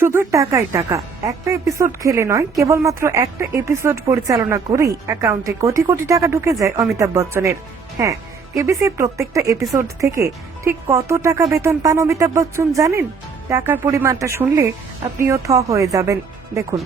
শুধু টাকাই টাকা। একটা এপিসোড খেলে নয়, কেবলমাত্র একটা এপিসোড পরিচালনা করেই অ্যাকাউন্টে কোটি কোটি টাকা ঢুকে যায় অমিতাভ বচ্চনের। হ্যাঁ কেবিসির প্রত্যেকটা এপিসোড থেকে ঠিক কত টাকা বেতন পান অমিতাভ বচ্চন জানেন? টাকার পরিমাণটা শুনলে আপনিও থ হয়ে যাবেন। দেখুন,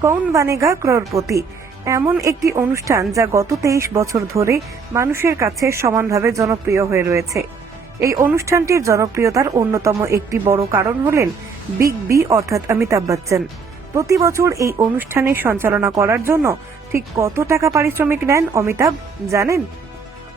কৌন বানেগা ক্রোরপতি। এমন একটি অনুষ্ঠান যা গত তেইশ বছর ধরে মানুষের কাছে সমানভাবে জনপ্রিয় হয়ে রয়েছে। এই অনুষ্ঠানটির জনপ্রিয়তার অন্যতম একটি বড় কারণ হলেন বিগ বি অর্থাৎ অমিতাভ বচ্চন। প্রতি বছর এই অনুষ্ঠানের সঞ্চালনা করার জন্য ঠিক কত টাকা পারিশ্রমিক নেন অমিতাভ, জানেন?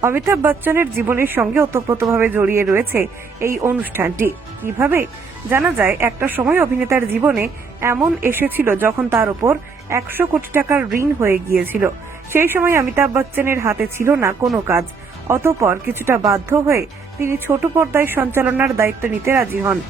অমিতাভ বচ্চনের জীবনের সঙ্গে ওতপ্রোতভাবে জড়িয়ে রয়েছে এই অনুষ্ঠানটি। কীভাবে? জানা যায়, একটা সময় অভিনেতার জীবনে এমন এসেছিল যখন তার উপর একশো কোটি টাকার ঋণ হয়ে গিয়েছিল। সেই সময় অমিতাভ বচ্চনের হাতে ছিল না কোনো কাজ। অতপর কিছুটা বাধ্য হয়ে তিনি ছোট পর্দায় সঞ্চালনার দায়িত্ব নিতে রাজি হন।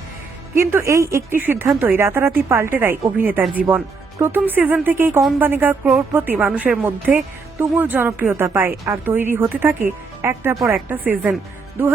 কিন্তু এই একটি সিদ্ধান্তই রাতারাতি পাল্টে দেয় অভিনেতার জীবন। প্রথম সিজন থেকেই কৌন বানিকা ক্রোড়পতি মানুষের মধ্যে তুমুল জনপ্রিয়তা পায় আর তৈরি হতে থাকে একটার পর একটা সিজন দু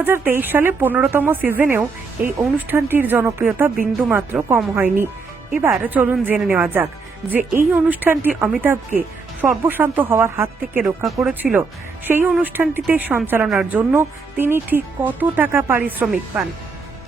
সালে পনেরোতম সিজনেও এই অনুষ্ঠানটির জনপ্রিয়তা বিন্দুমাত্র কম হয়নি। এবার চলুন জেনে নেওয়া যাক যে এই অনুষ্ঠানটি অমিতাভকে সর্বশান্ত হওয়ার হাত থেকে রক্ষা করেছিল। সেই অনুষ্ঠানটিতে সঞ্চালনার জন্য তিনি ঠিক কত টাকা পারিশ্রমিক পান?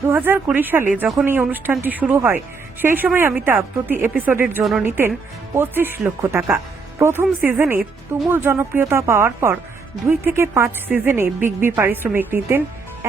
দু হাজার কুড়ি সালে যখন এই অনুষ্ঠানটি শুরু হয়, সেই সময় অমিতাভ প্রতি এপিসোডের জন্য নিতেন পঁচিশ লক্ষ টাকা। প্রথম সিজনে তুমুল জনপ্রিয়তা পাওয়ার পর দুই থেকে পাঁচ সিজনে বিগ বি পারিশ্রমিক নিতেন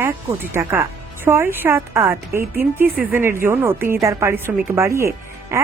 এক কোটি টাকা। ছয়, সাত, আট এই তিনটি সিজনের জন্য তিনি তার পারিশ্রমিক বাড়িয়ে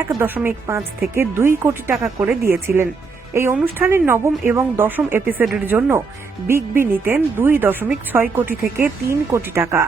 এক দশমিক পাঁচ থেকে দুই কোটি টাকা করে দিয়েছিলেন। এই অনুষ্ঠানের নবম এবং দশম এপিসোডের জন্য বিগ বি নিতেন দুই দশমিক ছয় কোটি থেকে তিন কোটি টাকা।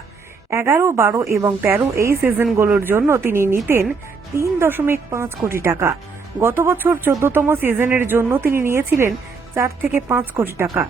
এগারো, বারো এবং তেরো এই সিজনগুলোর জন্য তিনি নিতেন তিন দশমিক পাঁচ কোটি টাকা। গত বছর চোদ্দতম সিজনের জন্য তিনি নিয়েছিলেন চার থেকে পাঁচ কোটি টাকা।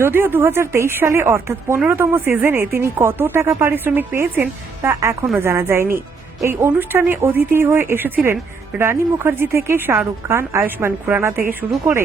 যদিও দু হাজার তেইশ সালে অর্থাৎ পনেরোতম সিজনে তিনি কত টাকা পারিশ্রমিক পেয়েছেন তা এখনও জানা যায়নি। এই অনুষ্ঠানে অতিথি হয়ে এসেছিলেন রানী মুখার্জি থেকে শাহরুখ খান, আয়ুষ্মান খুরানা থেকে শুরু করে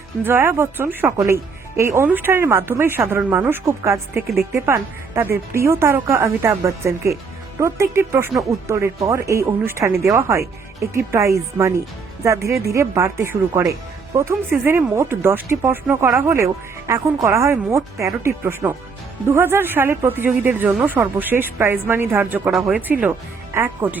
জয়া বচ্চন সকলেই। এই অনুষ্ঠানের মাধ্যমে সাধারণ মানুষ খুব কাছ থেকে দেখতে পান তাদের প্রিয় তারকা অমিতাভ বচ্চনকে। প্রত্যেকটি প্রশ্ন উত্তরের পর এই অনুষ্ঠানে দেওয়া হয় একটি প্রাইজ মানি যা ধীরে ধীরে বাড়তে শুরু করে। প্রথম সিজনে মোট দশটি প্রশ্ন করা হলেও এখন করা হয় মোট তেরোটি প্রশ্ন। দু হাজার সালে প্রতিযোগীদের জন্য সর্বশেষ প্রাইজ মানি ধার্য করা হয়েছিল এক কোটি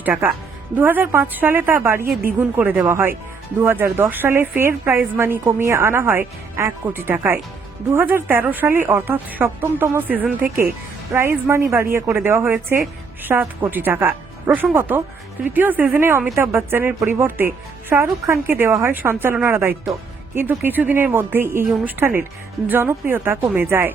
টাকা। দু হাজার পাঁচ সালে তা বাড়িয়ে দ্বিগুণ করে দেওয়া হয়। দু হাজার দশ সালে ফের প্রাইজ মানি কমিয়ে আনা হয় এক কোটি টাকায়। দু হাজার তেরো সালে অর্থাৎ সপ্তমতম সিজন থেকে প্রাইজ মানি বাড়িয়ে করে দেওয়া হয়েছে সাত কোটি টাকা। প্রসঙ্গত, তৃতীয় সিজনে অমিতাভ বচ্চনের পরিবর্তে শাহরুখ খানকে দেওয়া হয় সঞ্চালনার দায়িত্ব। কিন্তু কিছুদিনের মধ্যেই এই অনুষ্ঠানের জনপ্রিয়তা কমে যায়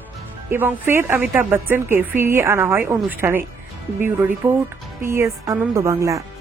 এবং ফের অমিতাভ বচ্চনকে ফিরিয়ে আনা হয় অনুষ্ঠানে। Bureau report PS Ananda Bangla.